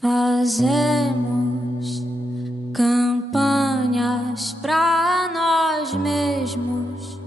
Fazemos campanhas para nós mesmos,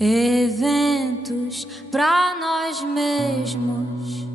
eventos para nós mesmos,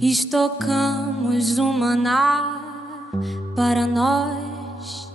estocamos o maná para nós,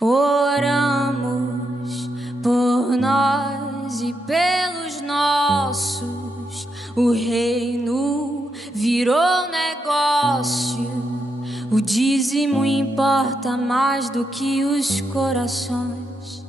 oramos por nós e pelos nossos, o reino virou negócio. O dízimo importa mais do que os corações.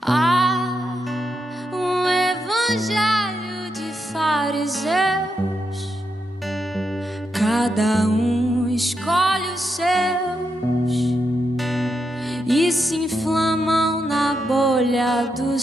Há um evangelho de fariseus. Cada um escolhe os seus e se inflamam na bolha do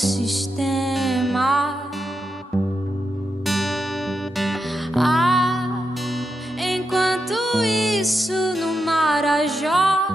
Marajó,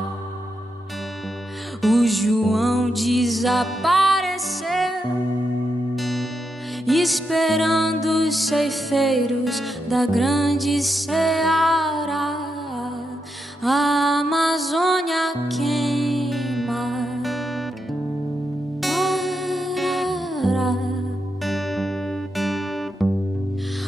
o João desapareceu, esperando os ceifeiros da grande seara. A Amazônia queima.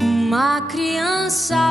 Uma criança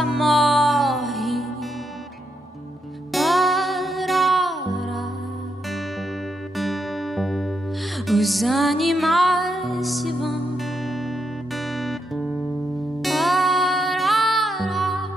Os animais se vão. Parará.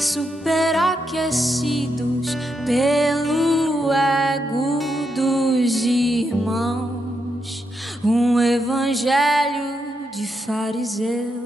Superaquecidos pelo ego dos irmãos, um evangelho de fariseus.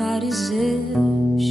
Fariseus.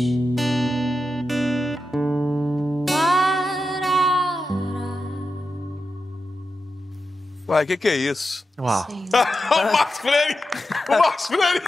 Uai, o que, que é isso? Uau. o Marcos Freire! O Marcos Freire!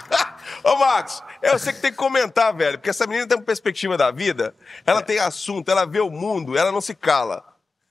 Ô, Marcos, eu sei que tem que comentar, velho, porque essa menina tem uma perspectiva da vida, ela tem assunto, ela vê o mundo, ela não se cala.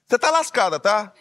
Você tá lascada, tá?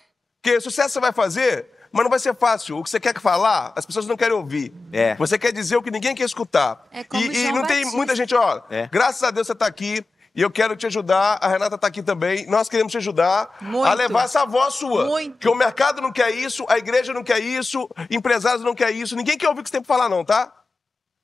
Porque sucesso você vai fazer, mas não vai ser fácil. O que você quer falar, as pessoas não querem ouvir. É. Você quer dizer o que ninguém quer escutar. É como e, e não tem Batista. muita gente, ó, É. graças a Deus você tá aqui. E eu quero te ajudar, a Renata tá aqui também. Nós queremos te ajudar Muito. a levar essa voz sua. Muito. Que o mercado não quer isso, a igreja não quer isso, empresários não quer isso. Ninguém quer ouvir o que você tem pra falar, não, tá?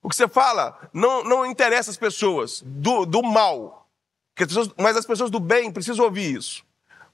O que você fala não, não interessa as pessoas do, do mal. As pessoas- mas as pessoas do bem precisam ouvir isso.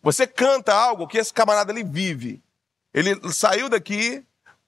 Você canta algo que esse camarada ele vive. Ele saiu daqui,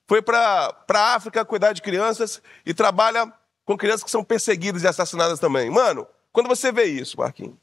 foi para a África cuidar de crianças e trabalha com crianças que são perseguidas e assassinadas também. Mano, quando você vê isso, Marquinhos,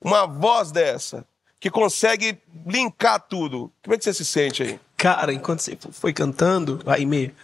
uma voz dessa que consegue linkar tudo, como é que você se sente aí? Cara, enquanto você foi cantando, Aime,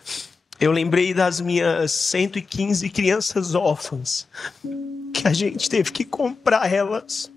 eu lembrei das minhas 115 crianças órfãs que a gente teve que comprar elas.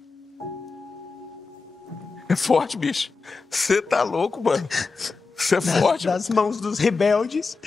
É forte, bicho. Você tá louco, mano. Você é forte. das mãos dos rebeldes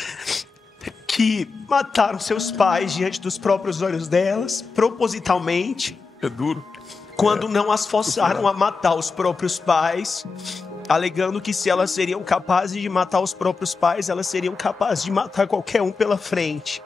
que mataram seus pais diante dos próprios olhos delas, propositalmente, É duro. quando não as forçaram a matar os próprios pais, alegando que se elas seriam capazes de matar os próprios pais, elas seriam capazes de matar qualquer um pela frente.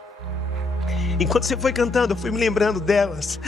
Enquanto você foi cantando, eu fui me lembrando delas,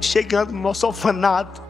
chegando no nosso orfanato,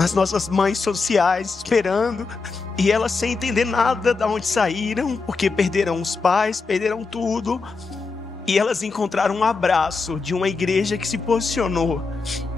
as nossas mães sociais esperando, e elas sem entender nada de onde saíram, porque perderam os pais, perderam tudo. E elas encontraram um abraço de uma igreja que se posicionou,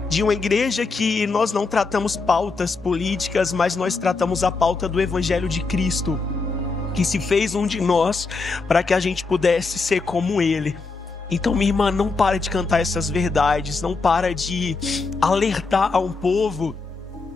de uma igreja que nós não tratamos pautas políticas, mas nós tratamos a pauta do evangelho de Cristo, que se fez um de nós para que a gente pudesse ser como ele. Então, minha irmã, não para de cantar essas verdades, não para de alertar a um povo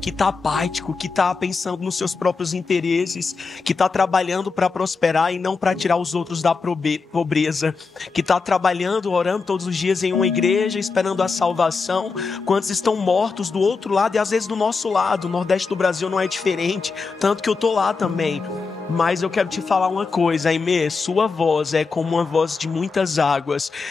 que tá apático, que tá pensando nos seus próprios interesses, que tá trabalhando para prosperar e não para tirar os outros da pobreza, que tá trabalhando, orando todos os dias em uma igreja, esperando a salvação, quantos estão mortos do outro lado e às vezes do nosso lado. O Nordeste do Brasil não é diferente, tanto que eu tô lá também. Mas eu quero te falar uma coisa, Aimee, sua voz é como uma voz de muitas águas,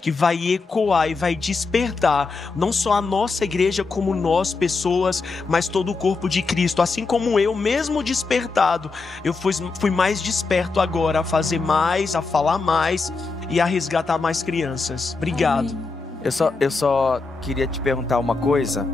que vai ecoar e vai despertar não só a nossa igreja, como nós, pessoas, mas todo o corpo de Cristo. Assim como eu, mesmo despertado, eu fui, fui mais desperto agora a fazer mais, a falar mais e a resgatar mais crianças. Obrigado. Eu só, eu só queria te perguntar uma coisa.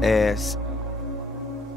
É,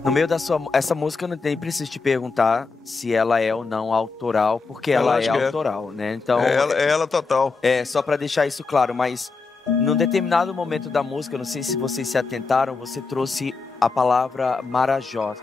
no meio da sua. Essa música eu não nem preciso te perguntar se ela é ou não autoral, porque ela é que é. autoral, né? Então. É ela, é ela total. É, só pra deixar isso claro, mas num determinado momento da música, não sei se vocês se atentaram, você trouxe a palavra Marajó.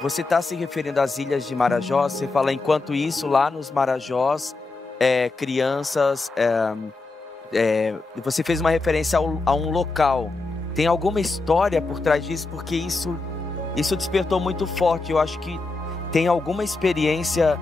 Você está se referindo às ilhas de Marajó? Você fala, enquanto isso, lá nos Marajós, é, crianças. é, é, você fez uma referência ao- a um local. Tem alguma história por trás disso? Porque isso, isso despertou muito forte. Eu acho que tem alguma experiência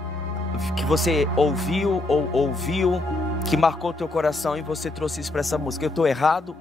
que você ouviu ou ouviu que marcou teu coração e você trouxe isso pra essa música. Eu tô errado?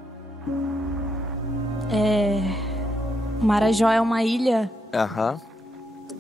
Marajó é uma ilha Aham.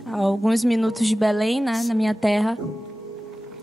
a alguns minutos de Belém, né, na minha terra.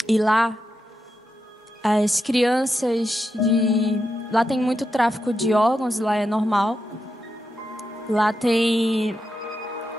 E lá as crianças de lá tem muito tráfico de órgãos, lá é normal. Lá tem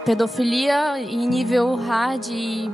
pedofilia em nível hard e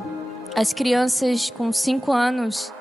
as crianças com 5 anos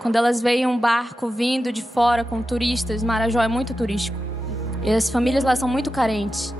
quando elas veem um barco vindo de fora com turistas, Marajó é muito turístico. E as famílias lá são muito carentes.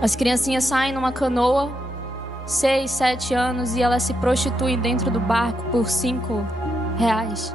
As criancinhas saem numa canoa seis, sete anos e elas se prostituem dentro do barco por cinco reais.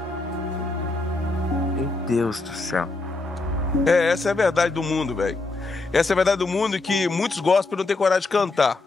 Meu Deus do céu. É, essa é a verdade do mundo, velho. Essa é a verdade do mundo que muitos gospel não têm coragem de cantar.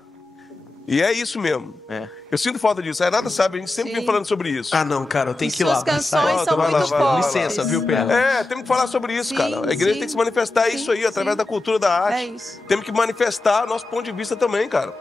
E é isso mesmo. É. Eu sinto falta disso. A Renata sabe, a gente sempre Sim. vem falando sobre isso. Ah, não, cara, eu tenho E que ir lá. suas canções são muito lá, lá. fortes. Licença, viu, Pedro? É, temos que falar sobre isso, Sim, cara. A igreja sim. tem que se manifestar Sim, isso aí, através sim. da cultura da arte. É isso. Temos que manifestar nosso ponto de vista também, cara.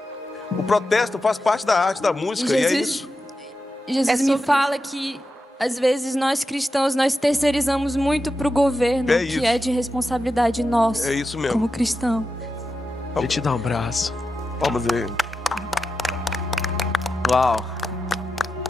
O protesto faz parte da arte, da música, e é Jesus- isso. Jesus É me fala que às vezes nós cristãos nós terceirizamos muito pro governo, É que é de responsabilidade nossa É isso mesmo. como cristão. Eu te dar um abraço. Vamos ver. Uau.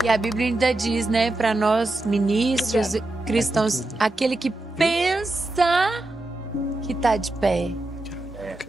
E a Bíblia ainda diz, né, para nós ministros e cristãos, aquele que pensa que tá de pé.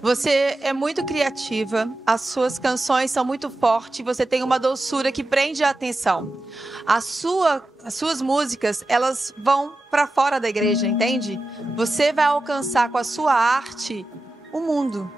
Você é muito criativa, as suas canções são muito fortes, você tem uma doçura que prende a atenção. A sua, as suas músicas, elas vão para fora da igreja, entende? Você vai alcançar com a sua arte o mundo.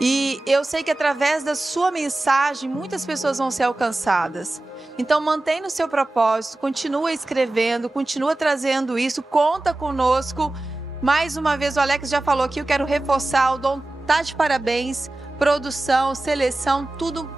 E eu sei que através da sua mensagem muitas pessoas vão ser alcançadas. Então mantenha o seu propósito, continua escrevendo, continua trazendo isso, conta conosco. Mais uma vez o Alex já falou aqui, eu quero reforçar o Dom tá de parabéns, produção, seleção, tudo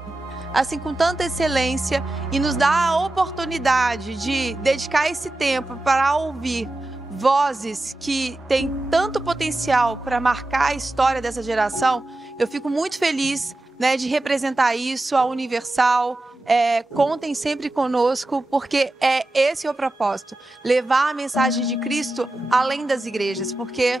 assim com tanta excelência e nos dá a oportunidade de dedicar esse tempo para ouvir vozes que têm tanto potencial para marcar a história dessa geração. Eu fico muito feliz né, de representar isso, a Universal. É, contem sempre conosco, porque é esse o propósito: levar a mensagem de Cristo além das igrejas, porque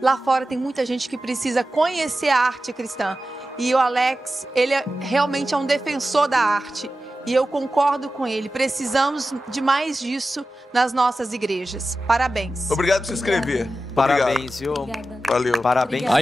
lá fora tem muita gente que precisa conhecer a arte cristã. E o Alex, ele é, realmente é um defensor da arte. E eu concordo com ele. Precisamos de mais disso nas nossas igrejas. Parabéns. Obrigado por se inscrever. Parabéns, viu? Obrigada. Valeu. Parabéns. Obrigada.